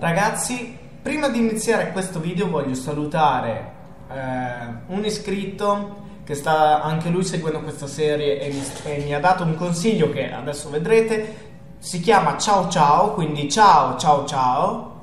Ragazzi, prima di iniziare questo video voglio salutare eh, un iscritto che sta anche lui seguendo questa serie e mi, e mi ha dato un consiglio che adesso vedrete. Si chiama Ciao Ciao, quindi ciao ciao ciao.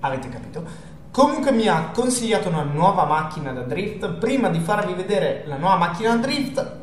Avete capito? Comunque mi ha consigliato una nuova macchina da drift. Prima di farvi vedere la nuova macchina da drift,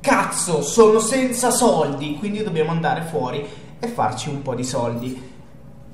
cazzo, sono senza soldi, quindi dobbiamo andare fuori e farci un po' di soldi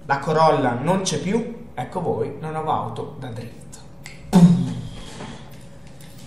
la Corolla non c'è più, ecco voi la nuova auto da drift.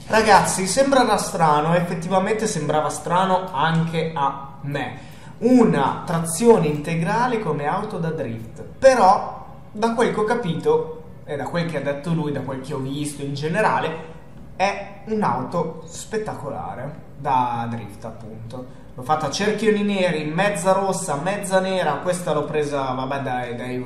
Ragazzi, sembrerà strano, effettivamente sembrava strano anche a me. Una trazione integrale come auto da drift. Però, da quel che ho capito, e da quel che ha detto lui, da quel che ho visto in generale, è un'auto spettacolare da drift, appunto. L'ho fatta cerchioni neri, mezza rossa, mezza nera. Questa l'ho presa, vabbè, dai, dai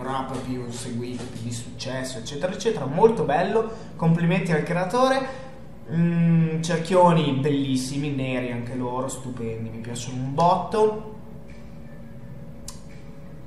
rap più seguiti, più di successo, eccetera, eccetera. Molto bello. Complimenti al creatore. Mm, cerchioni bellissimi, neri anche loro, stupendi, mi piacciono un botto.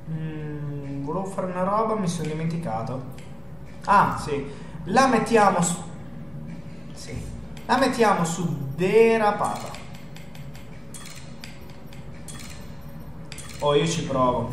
Mm, volevo fare una roba, mi sono dimenticato. Ah, sì. La mettiamo su... Sì. La mettiamo su derapata. Oh, io ci provo.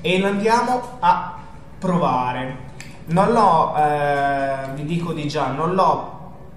E lo andiamo a provare. Non l'ho, eh, vi dico di già, non l'ho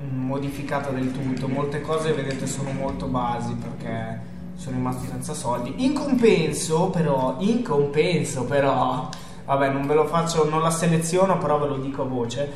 modificata del tutto. Molte cose, vedete, sono molto basi perché sono rimasto senza soldi. In compenso, però, in compenso, però, vabbè, non ve lo faccio, non la seleziono, però ve lo dico a voce.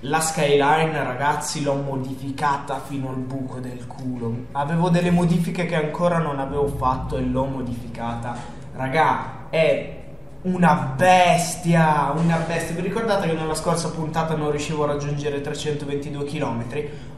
La skyline, ragazzi, l'ho modificata fino al buco del culo. Avevo delle modifiche che ancora non avevo fatto e l'ho modificata Ragà, è una bestia, una bestia. Vi ricordate che nella scorsa puntata non riuscivo a raggiungere 322 km?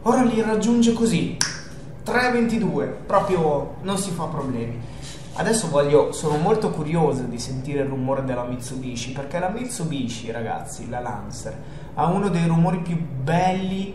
Ora li raggiunge così. 322, proprio non si fa problemi. Adesso voglio, sono molto curioso di sentire il rumore della Mitsubishi, perché la Mitsubishi, ragazzi, la Lancer, ha uno dei rumori più belli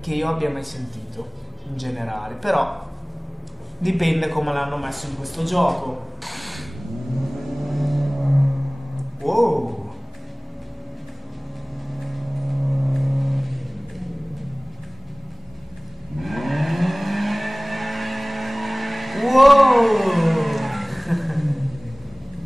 che io abbia mai sentito, in generale. Però dipende come l'hanno messo in questo gioco. Wow.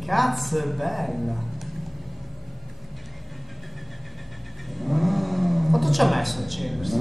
Cazzo, è bella. Quanto ci ha messo a accendersi?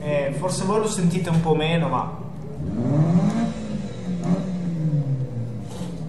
Eh, forse voi lo sentite un po' meno, ma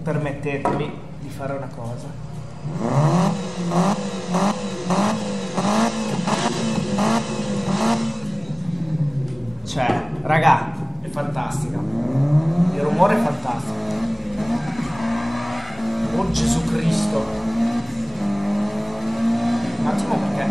permettetemi di fare una cosa. Cioè, raga, è fantastica. Il rumore è fantastico. Oh Gesù Cristo. Un attimo perché.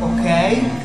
Ok.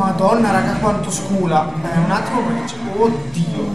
Madonna, raga, quanto scula. Eh, un attimo perché. Oddio.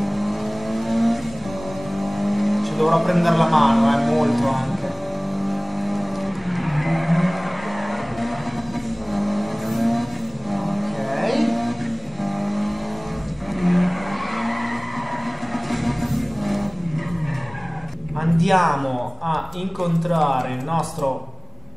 Ci dovrò prendere la mano, eh, molto anche. Ok. Andiamo a incontrare il nostro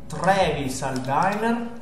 Travis al diner.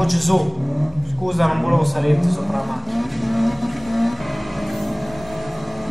Oh Gesù, scusa, non volevo salirti sopra la macchina.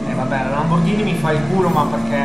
E eh, vabbè, la Lamborghini mi fa il culo, ma perché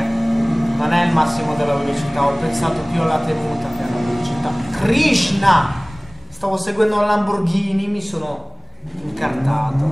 non è il massimo della velocità, ho pensato più alla tenuta che alla velocità. Krishna! Stavo seguendo la Lamborghini, mi sono incartato.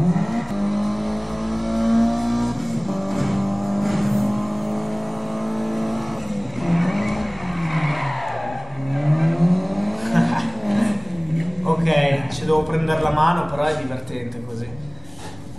Ci devo prendere la mano, però è divertente così.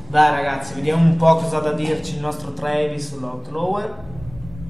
Dai ragazzi, vediamo un po' cosa ha da dirci il nostro Travis sull'outlower.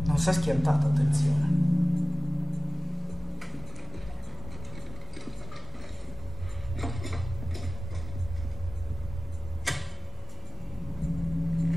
Non si è schiantato, attenzione.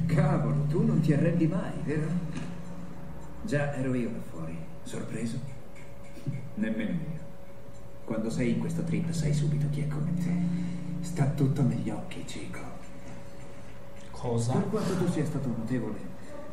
Cavolo, tu non ti arrendi mai, vero? Già ero io da fuori. Sorpreso? Nemmeno io. Quando sei in questo trip sai subito chi è come te. Sta tutto negli occhi, Chico. Cosa? Per quanto tu sia stato notevole,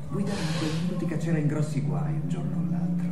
guidare in quel mondo ti caccerà in grossi guai un giorno o l'altro.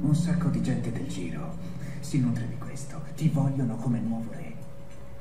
Un sacco di gente del giro si nutre di questo. Ti vogliono come nuovo re.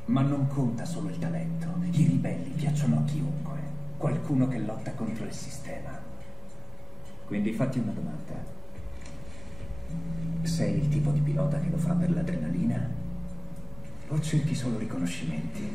Ma non conta solo il talento. I ribelli piacciono a chiunque. Qualcuno che lotta contro il sistema. Quindi fatti una domanda. Sei il tipo di pilota che lo fa per l'adrenalina? O cerchi solo riconoscimenti?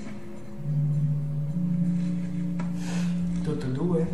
Tutte e due?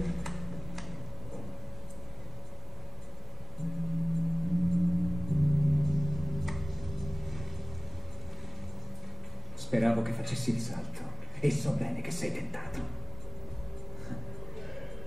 Speravo che facessi il salto. E so bene che sei tentato.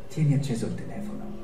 Tieni acceso il telefono.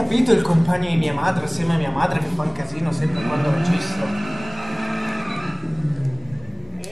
Capito il compagno di mia madre assieme a mia madre che fa un casino sempre quando registro? Di?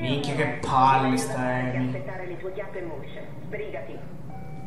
Minchia, che palle Vai sta Amy. a chiappe mosce. Sbrigati.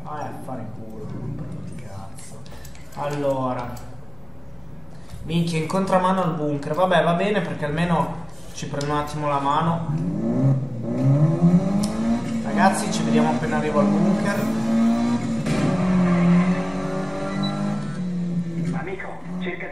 Ah, a fare culo, che cazzo. Allora. Minchia, in contramano al bunker. Vabbè, va bene perché almeno ci prendo un attimo la mano. Ragazzi, ci vediamo appena arrivo al bunker.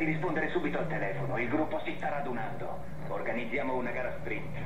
Di rispondere subito al telefono. Il gruppo si sta radunando. Organizziamo una gara sprint.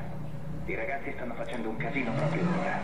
I ragazzi stanno facendo un casino proprio ora.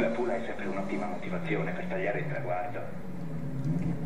La pula è sempre un'ottima motivazione per tagliare il traguardo.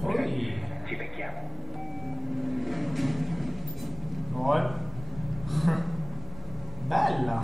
Poi. Ci becchiamo. Poi. Bella.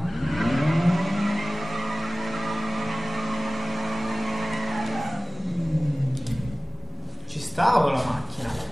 Ci stavo la macchina.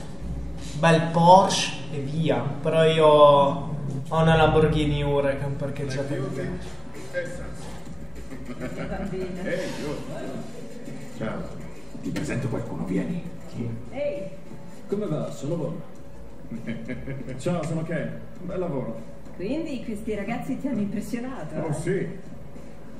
Bel Porsche e via. Però io ho una Lamborghini Huracan perché c'è Bambina. Ehi. Ciao. Ti presento qualcuno, vieni. Ehi, Come va? Sono buono. Ciao, sono Ken. Bel lavoro. quindi questi ragazzi ti hanno impressionato? Oh eh? sì.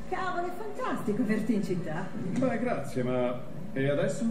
Cavolo, è fantastico averti in città. Beh, grazie, ma... E adesso?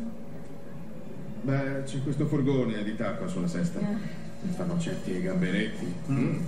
Beh, c'è questo furgone di tappa sulla sesta. Ah. Fanno certi gamberetti. Mm.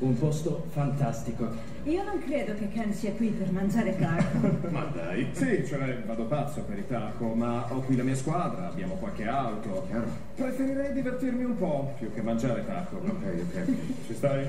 Un posto fantastico. Io non credo che Ken sia qui per mangiare taco. Ma dai. Sì, cioè vado pazzo per i taco, ma ho qui la mia squadra, abbiamo qualche auto. Chiaro. Preferirei divertirmi un po' più che mangiare taco. Ok, ok. Ci stai?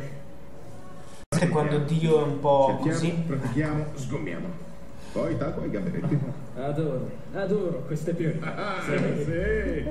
quando Dio è un po' Cerchiamo, così. pratichiamo, sgommiamo. Poi tacco ai gamberetti. Adoro, adoro queste più. Ah, sì.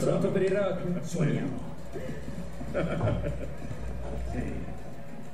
Pronto per il rock? Suoniamo.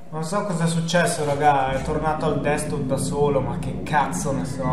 Non so cosa è successo, raga. È tornato al desktop da solo, ma che cazzo ne so.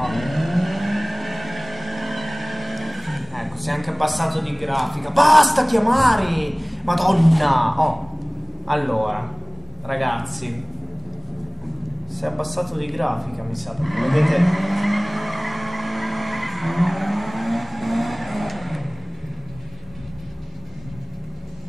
Ecco, si è anche abbassato di grafica. Basta chiamare! Madonna! Oh, allora, ragazzi. Si è abbassato di grafica, mi sa, perché vedete.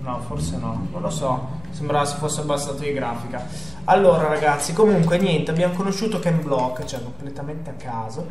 No, forse no, non lo so. Sembrava si fosse abbassato di grafica. Allora, ragazzi, comunque niente, abbiamo conosciuto Ken Block, cioè completamente a caso.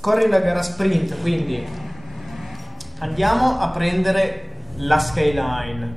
Corri la gara sprint, quindi andiamo a prendere la skyline.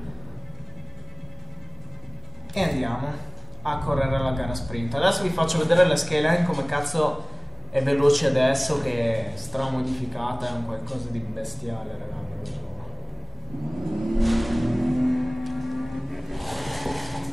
E andiamo a correre la gara sprint. Adesso vi faccio vedere la skyline come cazzo è veloce adesso che è stramodificata, è un qualcosa di bestiale, ragazzi.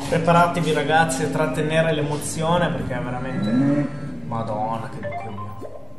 Preparatevi ragazzi a trattenere l'emozione perché è veramente... Madonna che io.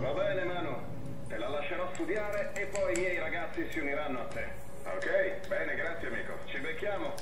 Va bene, Manu. Te la lascerò studiare e poi i miei ragazzi si uniranno a te. Ok? Bene, grazie, amico. Ci becchiamo.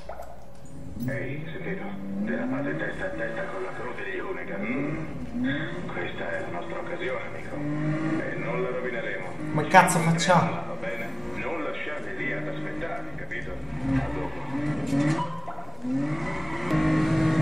Ehi, sentito? Della fase testa a testa con la crew degli Hoonigan. Mm. Questa è la nostra occasione, amico. E non la rovineremo. Ma cazzo facciamo? Va bene? Non lasciarli lì ad aspettare, capito? A dopo.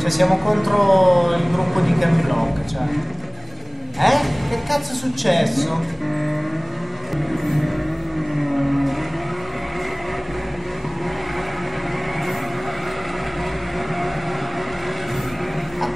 Cioè siamo contro il gruppo di Camp Rock, cioè. Eh? Che cazzo è successo?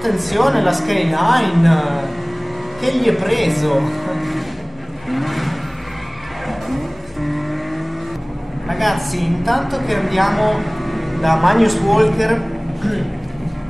Attenzione la skyline! Che gli è preso? Ragazzi, intanto che andiamo da Magnus Walker,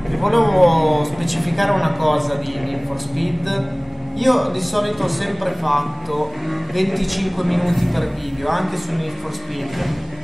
vi volevo specificare una cosa di Need for Speed. Io di solito ho sempre fatto 25 minuti per video, anche su Need for Speed.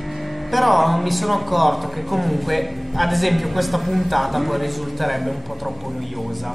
Però mi sono accorto che comunque, ad esempio, questa puntata poi risulterebbe un po' troppo noiosa.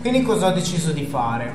Quindi cosa ho deciso di fare?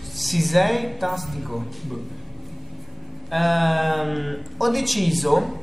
Sisei tastico. Ehm, ho deciso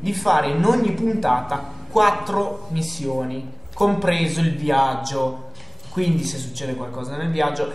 di fare in ogni puntata 4 missioni, compreso il viaggio. Quindi se succede qualcosa nel viaggio,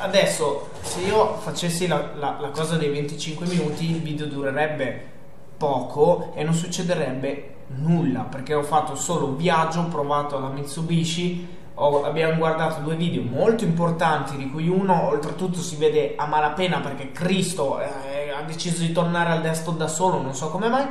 adesso se io facessi la, la- la cosa dei 25 minuti, il video durerebbe poco e non succederebbe nulla, perché ho fatto solo un viaggio, ho provato la Mitsubishi, ho- abbiamo guardato due video molto importanti, di cui uno oltretutto si vede a malapena perché Cristo eh, ha deciso di tornare al destro da solo, non so come mai.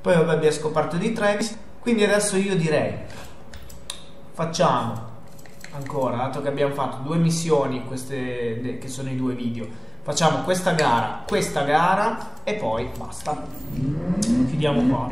Poi vabbè abbiamo scoperto di Travis. Quindi adesso io direi facciamo ancora, dato che abbiamo fatto due missioni, queste che sono i due video, facciamo questa gara, questa gara e poi basta. Chiudiamo qua.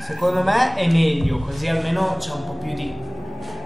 Secondo me è meglio, così almeno c'è un po' più di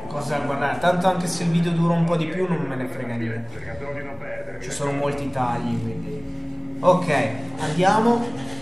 cose da guardare. Tanto anche se il video dura un po' di più non me ne frega niente. Ci sono molti tagli, quindi. Ok, andiamo.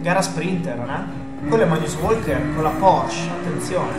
Gara sprinter, eh? Con le Magnus Walker, con la Porsche, attenzione.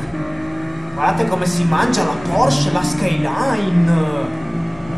Guardate come si mangia la Porsche, la Skyline.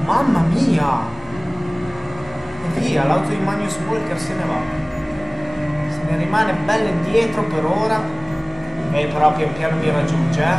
Mamma mia. E via, l'auto di Magnus Walker se ne va. Se ne rimane bella indietro per ora. E però pian piano mi raggiunge, eh.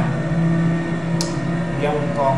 Vediamo un po'.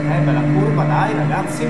Ok, bella curva, dai ragazzi.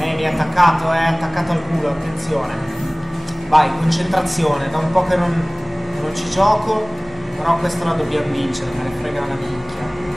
Eh, mi ha attaccato, è attaccato al culo, attenzione. Vai, concentrazione, da un po' che non, non ci gioco, però questa la dobbiamo vincere, me ne frega una minchia.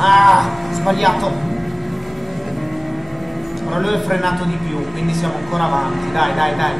Ah, ho sbagliato. Però lui è frenato di più, quindi siamo ancora avanti. Dai, dai, dai.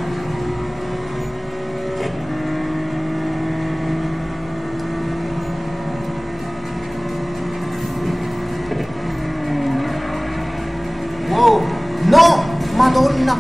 Wow! No! Madonna!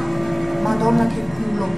Madonna che culo!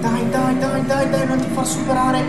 Dai, dai, dai, dai, far superare!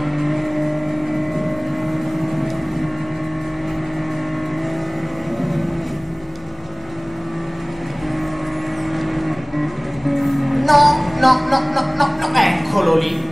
No, no, no, no, no, no, eccolo lì.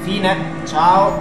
Fine, ciao.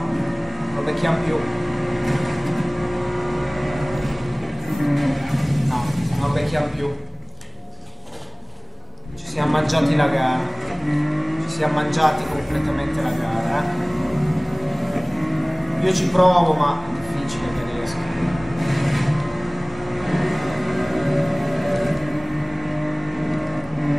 Non becchiamo più. No, non becchiamo più. Ci siamo mangiati la gara. Ci siamo mangiati completamente la gara, eh. Io ci provo, ma è difficile che riesca.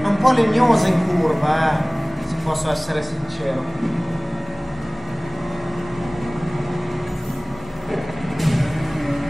È un po' legnosa in curva, eh, se posso essere sincero.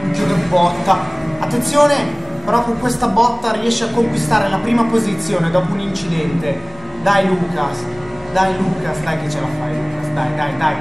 Minchia che botta. Attenzione! Però con questa botta riesce a conquistare la prima posizione dopo un incidente. Dai Lucas. Dai Lucas, dai che ce la fai Lucas. Dai, dai, dai.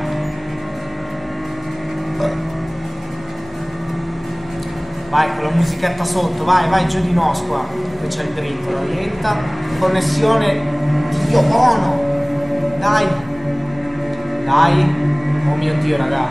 Vai con la musichetta sotto, vai, vai giù di nos qua. Qui c'è il dritto, la lenta. Connessione. Dio, oh no! Dai! Dai! Oh mio dio, raga.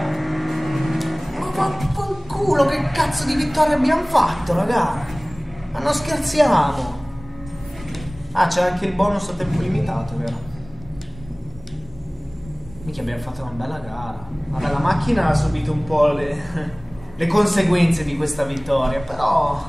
Ma vaffanculo, che cazzo di vittoria abbiamo fatto, raga? Ma non scherziamo! Ah, c'è anche il bonus a tempo limitato, vero? Mica abbiamo fatto una bella gara. Vabbè, la macchina ha subito un po' le, le conseguenze di questa vittoria, però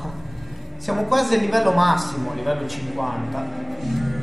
siamo quasi a livello massimo, livello 50.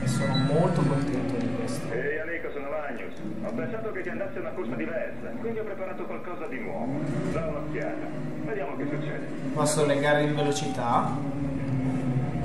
E sono molto contento di questo. Ehi amico, sono Magnus. Ho pensato che ti andasse una corsa diversa, quindi ho preparato qualcosa di nuovo. Da un'occhiata. Vediamo che succede. Posso le gare in velocità?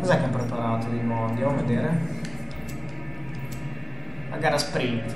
Cos'è che ha preparato di nuovo? Andiamo a vedere. La gara sprint.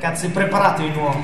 Cazzo, preparatevi nuovo.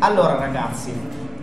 Allora ragazzi,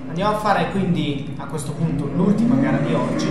andiamo a fare quindi a questo punto l'ultima gara di oggi.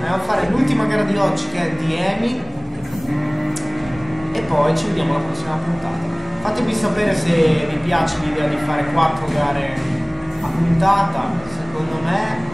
Andiamo a fare l'ultima gara di oggi che è di Amy e poi ci vediamo alla prossima puntata. Fatemi sapere se vi piace l'idea di fare 4 gare a puntata, secondo me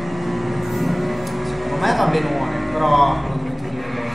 secondo me va benone, però lo dovete dire voi.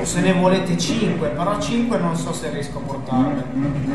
O se ne volete 5, però 5 non so se riesco a portarle.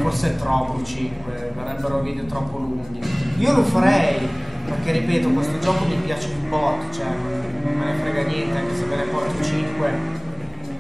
Forse è troppo 5, verrebbero video troppo lunghi. Io lo farei, perché ripeto, questo gioco mi piace un po', cioè non me ne frega niente, anche se ve ne porto 5.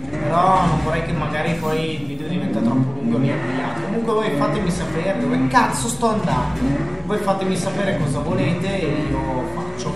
Però non vorrei che magari poi il video diventa troppo lungo e mi annoiate. Comunque voi fatemi sapere dove cazzo sto andando. Voi fatemi sapere cosa volete e io faccio.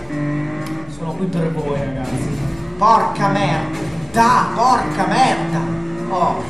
Sono qui per voi ragazzi. Porca merda! Porca merda! Oh.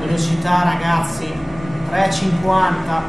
Velocità ragazzi 3,50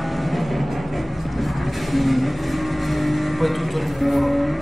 poi tutto il muro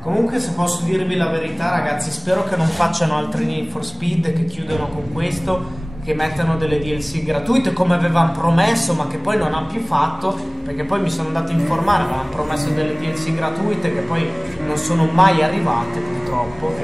Comunque se posso dirvi la verità ragazzi spero che non facciano altri Need for Speed che chiudono con questo che mettano delle DLC gratuite come avevano promesso ma che poi non hanno più fatto perché poi mi sono andato a informare avevano promesso delle DLC gratuite che poi non sono mai arrivate purtroppo.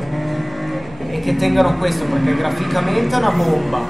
E che tengano questo perché graficamente è una bomba.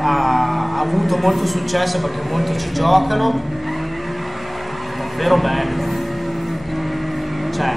Ha, ha avuto molto successo perché molti ci giocano. Davvero bello. Cioè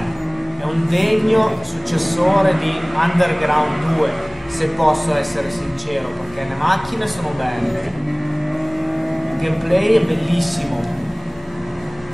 è un degno successore di Underground 2 se posso essere sincero perché le macchine sono belle il gameplay è bellissimo.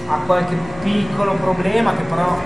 Ha qualche piccolo problema che però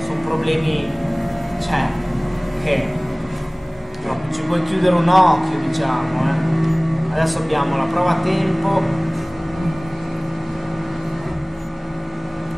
sono problemi cioè che proprio ci puoi chiudere un occhio diciamo eh. adesso abbiamo la prova a tempo.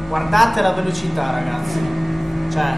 Guardate la velocità ragazzi. Cioè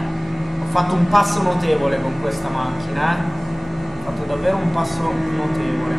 fatto un passo notevole con questa macchina eh? ho fatto davvero un passo notevole.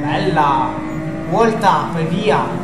Bella! Up e via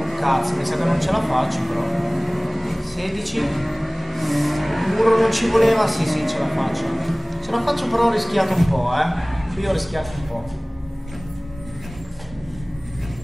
Oh cazzo, mi sa che non ce la faccio però. 16. Il muro non ci voleva? Sì, sì, ce la faccio. Ce la faccio però ho rischiato un po', eh. Qui ho rischiato un po'.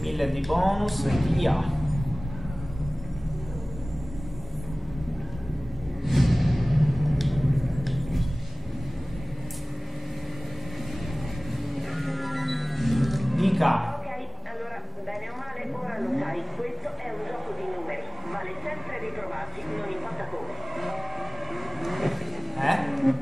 1000 di bonus e via.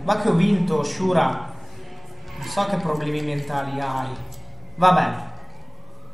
Ma che ho vinto, Shura. Non so che problemi mentali hai. Vabbè.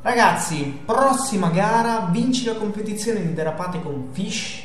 Ragazzi, prossima gara, vinci la competizione di derapate con Fish.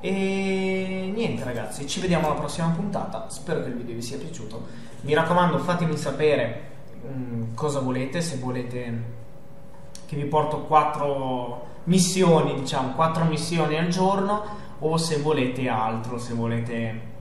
E niente ragazzi, ci vediamo alla prossima puntata. Spero che il video vi sia piaciuto. Mi raccomando, fatemi sapere mm, cosa volete, se volete che vi porto quattro missioni, diciamo, quattro missioni al giorno o se volete altro, se volete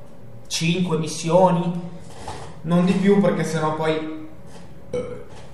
5 missioni, non di più perché sennò poi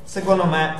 secondo me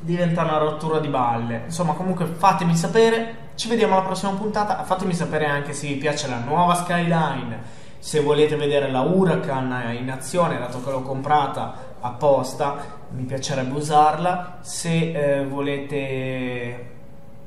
diventa una rottura di balle. Insomma, comunque fatemi sapere. Ci vediamo alla prossima puntata. Fatemi sapere anche se vi piace la nuova Skyline. Se volete vedere la Huracan in azione, dato che l'ho comprata apposta, mi piacerebbe usarla. Se eh, volete,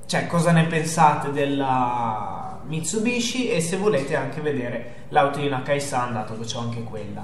cioè, cosa ne pensate della Mitsubishi e se volete anche vedere l'auto di Nakai-san, dato che c'ho anche quella.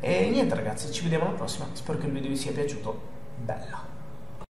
E niente, ragazzi, ci vediamo alla prossima. Spero che il video vi sia piaciuto. Bella.